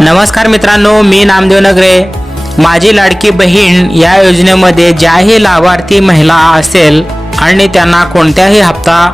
नमस्कार मित्रांनो मी नामदेव नगरे. माझी लाडकी बहीण या योजनेमध्ये ज्याही लाभार्थी महिला असेल आणि त्यांना कोणत्याही हप्ता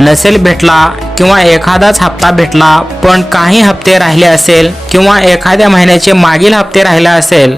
नसेल भेटला किंवा एखादाच हप्ता भेटला पण काही हप्ते राहिले असेल किंवा एखाद्या महिन्याचे मागील हप्ते राहिले असेल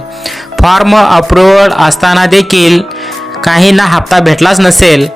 फॉर्म अप्रुव्हल असताना देखील काहींना हप्ता भेटलाच नसेल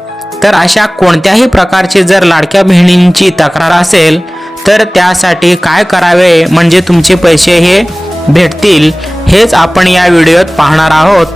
तर अशा कोणत्याही प्रकारची जर लाडक्या बहिणींची तक्रार असेल तर त्यासाठी काय करावे म्हणजे तुमचे पैसे हे भेटतील हेच आपण या व्हिडिओत पाहणार आहोत.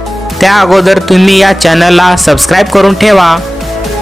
त्या अगोदर तुम्ही या चॅनलला सबस्क्राईब करून ठेवा.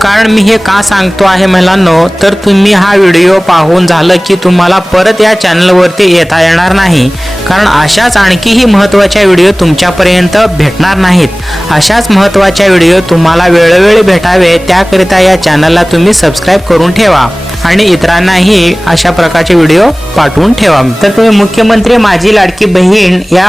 कारण मी हे का सांगतो आहे महिलांनो तर तुम्ही हा व्हिडिओ पाहून झालं की तुम्हाला परत या चॅनलवरती येता येणार नाही. कारण अशाच आणखीही महत्त्वाच्या व्हिडिओ तुमच्यापर्यंत भेटणार नाहीत. अशाच महत्त्वाच्या व्हिडिओ तुम्हाला वेळोवेळी भेटावे त्याकरिता या चॅनलला तुम्ही सबस्क्राईब करून ठेवा. आणि इतरांनाही अशा प्रकारचे व्हिडिओ पाठवून ठेवा. तर तुम्ही मुख्यमंत्री माझी लाडकी बहीण या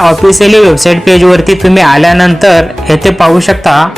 ऑफिशियली वेबसाईट पेजवरती तुम्ही आल्यानंतर येथे पाहू शकता.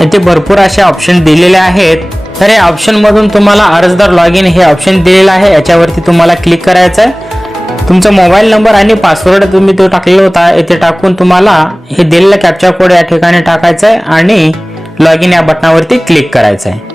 येथे भरपूर असे ऑप्शन दिलेले आहेत. तर या ऑप्शनमधून तुम्हाला अर्जदार लॉग इन हे ऑप्शन दिलेलं आहे. याच्यावरती तुम्हाला क्लिक करायचं आहे. तुमचा मोबाईल नंबर आणि पासवर्ड तुम्ही तो टाकलेला होता. येथे टाकून तुम्हाला हे दिलेला कॅप्चा कोड या ठिकाणी टाकायचं आहे आणि लॉग इन या बटनावरती क्लिक करायचं आहे.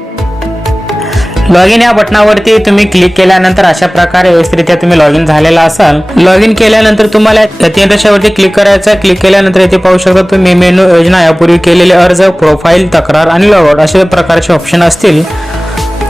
लॉग इन या बटनावरती तुम्ही क्लिक केल्यानंतर अशा प्रकारे व्यवस्थितरित्या तुम्ही लॉग इन झालेला असाल. लॉग इन केल्यानंतर तुम्हाला तीन रेषावरती क्लिक करायचं क्लिक केल्यानंतर इथे पाहू शकता तुम्ही मेनू योजना यापूर्वी केलेले अर्ज प्रोफाईल तक्रार आणि लॉगआउट अशा प्रकारचे ऑप्शन असतील.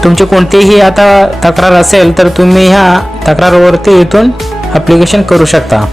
तुमची कोणतीही आता तक्रार असेल तर तुम्ही ह्या तक्रारवरती इथून ॲप्लिकेशन करू शकता.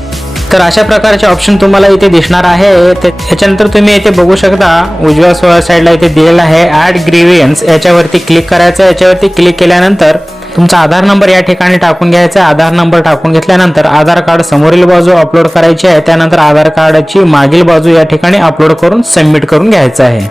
तर अशा प्रकारचे ऑप्शन तुम्हाला इथे दिसणार आहे. त्याच्यानंतर तुम्ही इथे बघू शकता उजव्या सोळा साईडला इथे दिलेला आहे ऍड ग्रीवियन्स याच्यावरती क्लिक करायचं. याच्यावरती क्लिक केल्यानंतर तुमचा आधार नंबर या ठिकाणी टाकून घ्यायचा आहे. आधार नंबर टाकून घेतल्यानंतर आधार कार्ड समोरील बाजू अपलोड करायची आहे. त्यानंतर आधार कार्डची मागील बाजू या ठिकाणी अपलोड करून सबमिट करून घ्यायचं आहे.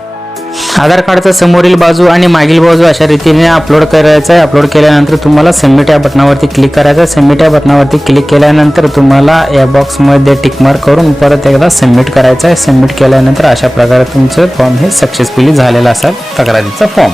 आधार कार्डचा समोरील बाजू आणि मागील बाजू अशा रीतीने अपलोड करायचं आहे. अपलोड केल्यानंतर तुम्हाला सबमिट या बटनावरती क्लिक करायचं आहे. सबमिट या बटनावरती क्लिक केल्यानंतर तुम्हाला या बॉक्समध्ये टिकमार्क करून परत एकदा सबमिट करायचं आहे. सबमिट केल्यानंतर अशा प्रकारे तुमचं फॉर्म हे सक्सेसफुली झालेलं असेल. तक्रारीचा फॉर्म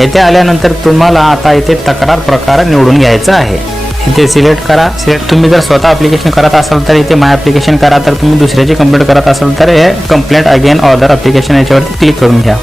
येथे आल्यानंतर तुम्हाला आता इथे तक्रार प्रकार निवडून घ्यायचा आहे. इथे सिलेक्ट करा. सिलेक्ट तुम्ही जर स्वतः ॲप्लिकेशन करत असाल तर इथे माय ॲप्लिकेशन करा. तर तुम्ही दुसऱ्याची कंप्लेंट करत असाल तर हे कंप्लेंट अगेन ऑर्डर ॲप्लिकेशन याच्यावरती क्लिक करून घ्या.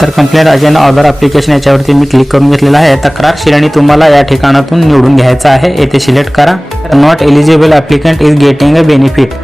तर कंप्लेंट अगेन ऑर्डर ॲप्लिकेशन याच्यावरती मी क्लिक करून घेतलेला आहे. तक्रार श्रेणी तुम्हाला या ठिकाणातून निवडून घ्यायचं आहे. येथे सिलेक्ट करा. Not eligible applicant is getting a benefit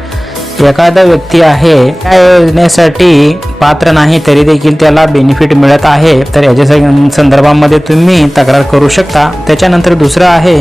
एखादा व्यक्ती आहे त्या योजनेसाठी पात्र नाही तरी देखील त्याला बेनिफिट मिळत आहे. तर याच्या संदर्भामध्ये तुम्ही तक्रार करू शकता. त्याच्यानंतर दुसरं आहे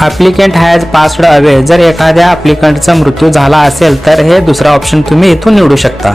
ॲप्लिकंट हॅज पास्ड अवे जर एखाद्या ॲप्लिकंटचा मृत्यू झाला असेल तर हे दुसरा ऑप्शन तुम्ही इथून निवडू शकता.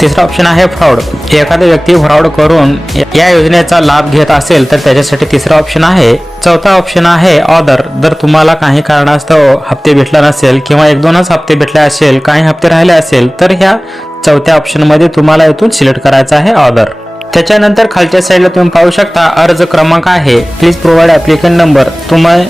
तिसरा ऑप्शन आहे फ्रॉड एखादा व्यक्ती फ्रॉड करून या योजनेचा लाभ घेत असेल तर त्याच्यासाठी तिसरा ऑप्शन आहे चौथा ऑप्शन आहे ऑदर जर तुम्हाला काही कारणास्तव हप्ते भेटला नसेल किंवा एक दोनच हप्ते भेटले असेल काही हप्ते राहिले असेल तर ह्या चौथ्या ऑप्शनमध्ये तुम्हाला इथून सिलेक्ट करायचं आहे ऑदर त्याच्यानंतर खालच्या साईडला तुम्ही पाहू शकता अर्ज क्रमांक आहे. प्लीज प्रोव्हाइड ॲप्लिकंट नंबर तुम्हाला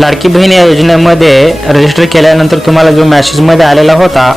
लाडकी बहीण या योजनेमध्ये रजिस्टर केल्यानंतर तुम्हाला जो मॅसेजमध्ये आलेला होता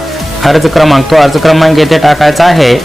अर्ज क्रमांक तो अर्ज क्रमांक येथे टाकायचा आहे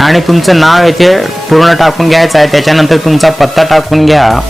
आणि तुमचं नाव येथे पूर्ण टाकून घ्यायचं आहे. त्याच्यानंतर तुमचा पत्ता टाकून घ्या.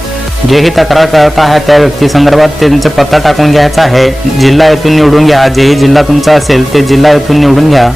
जेही तक्रार करत आहे त्या व्यक्ती संदर्भात त्यांचा पत्ता टाकून घ्यायचा आहे. जिल्हा येथून निवडून घ्या. जेही जिल्हा तुमचा असेल ते जिल्हा येथून निवडून घ्या.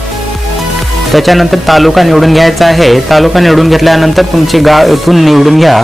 त्याच्यानंतर तालुका निवडून घ्यायचा आहे. तालुका निवडून घेतल्यानंतर तुमचे गाव येथून निवडून घ्या.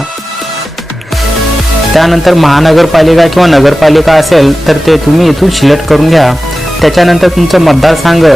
त्यानंतर महानगरपालिका किंवा नगरपालिका असेल तर ते तुम्ही इथून सिलेक्ट करून घ्या. त्याच्यानंतर तुमचं मतदारसंघ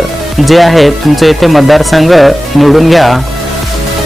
जे आहे तुमचं इथे मतदारसंघ निवडून घ्या.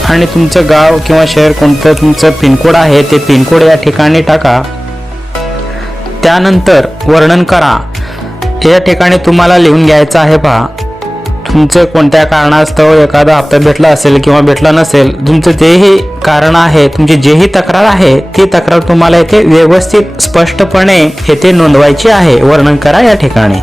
आणि तुमचं गाव किंवा शहर कोणतं तुमचं पिनकोड आहे ते पिनकोड या ठिकाणी टाका. त्यानंतर वर्णन करा. या ठिकाणी तुम्हाला लिहून घ्यायचं आहे पहा. तुमचं कोणत्या कारणास्तव एखादा हप्ता भेटला असेल किंवा भेटला नसेल तुमचं जेही कारण आहे तुमची जेही तक्रार आहे ती तक्रार तुम्हाला येथे व्यवस्थित स्पष्टपणे येथे नोंदवायची आहे. वर्णन करा या ठिकाणी.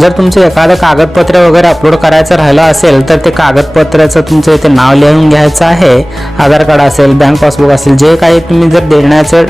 जर तुमचं एखादं कागदपत्र वगैरे अपलोड करायचं राहिलं असेल तर ते कागदपत्राचं तुमचं इथे नाव लिहून घ्यायचं आहे. आधार कार्ड असेल बँक पासबुक असेल जे काही तुम्ही जर देण्याचं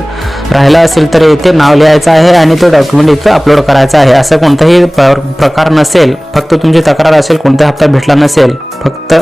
राहिलं असेल तर इथे नाव लिहायचं आहे आणि तो डॉक्युमेंट इथं अपलोड करायचा आहे. असं कोणताही प्रकार नसेल फक्त तुमची तक्रार असेल कोणता हप्ता भेटला नसेल फक्त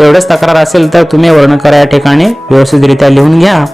एवढंच तक्रार असेल तर तुम्ही वर्णन करा या ठिकाणी व्यवस्थितरित्या लिहून घ्या.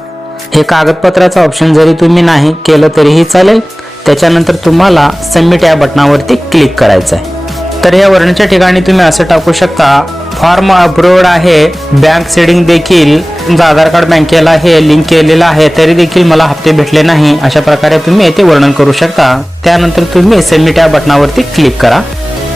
हे कागदपत्राचं ऑप्शन जरी तुम्ही नाही केलं तरीही चालेल. त्याच्यानंतर तुम्हाला सबमिट या बटनावरती क्लिक करायचं आहे तर या वर्णच्या ठिकाणी तुम्ही असं टाकू शकता फॉर्म अप्रूव्ड आहे बँक सेडिंग देखील तुमचं आधार कार्ड बँकेला हे लिंक केलेलं आहे तरी देखील मला हप्ते भेटले नाही अशा प्रकारे तुम्ही येथे वर्णन करू शकता. त्यानंतर तुम्ही सबमिट या बटनावरती क्लिक करा.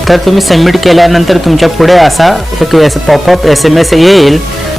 तर तुम्ही सबमिट केल्यानंतर तुमच्यापुढे असा एक पॉपअप एस एम एस येईल.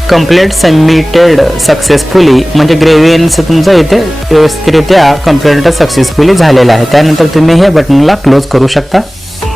कंप्लेंट सबमिटेड सक्सेसफुली म्हणजे ग्रेव्हियन्स तुमचं इथे व्यवस्थितरित्या कंप्लेंट सक्सेसफुली झालेलं आहे. त्यानंतर तुम्ही हे बटनला क्लोज करू शकता.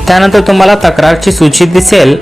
त्यानंतर तुम्हाला तक्रारची सूची दिसेल.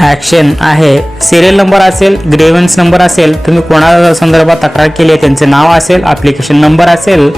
ॲक्शन आहे. सिरियल नंबर असेल ग्रेव्हन्स नंबर असेल तुम्ही कोणा संदर्भात तक्रार केली आहे त्यांचे नाव असेल ॲप्लिकेशन नंबर असेल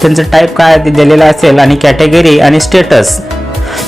त्यांचं टाईप काय दिलेलं असेल आणि कॅटेगरी आणि स्टेटस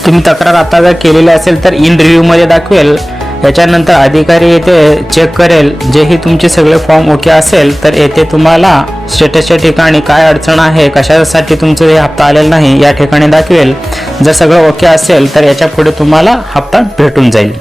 तुम्ही तक्रार आता जर केलेली असेल तर इन रिव्ह्यूमध्ये दाखवेल. याच्यानंतर अधिकारी येथे चेक करेल जेही तुमचे सगळे फॉर्म ओके असेल तर येथे तुम्हाला स्टेटसच्या ठिकाणी काय अडचण आहे कशासाठी तुमचं हे हप्ता आलेला नाही या ठिकाणी दाखवेल. जर सगळं ओके असेल तर याच्यापुढे तुम्हाला हप्ता भेटून जाईल.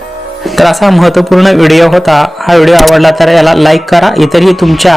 तर असा महत्त्वपूर्ण व्हिडिओ होता. हा व्हिडिओ आवडला तर याला लाईक करा. इतरही तुमच्या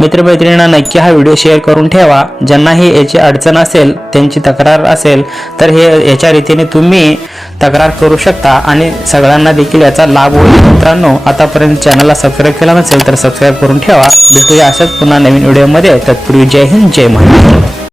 मित्रमैत्रिणींना नक्की हा व्हिडिओ शेअर करून ठेवा. ज्यांनाही याची अडचण असेल त्यांची तक्रार असेल तर हे याच्या रीतीने तुम्ही तक्रार करू शकता. आणि सगळ्यांना देखील याचा लाभ होईल. मित्रांनो आतापर्यंत चॅनलला सबस्क्राईब केला नसेल तर सबस्क्राईब करून ठेवा. भेटूया असंच पुन्हा नवीन व्हिडिओमध्ये. तत्पूर्वी जय हिंद जय महाराष्ट्र.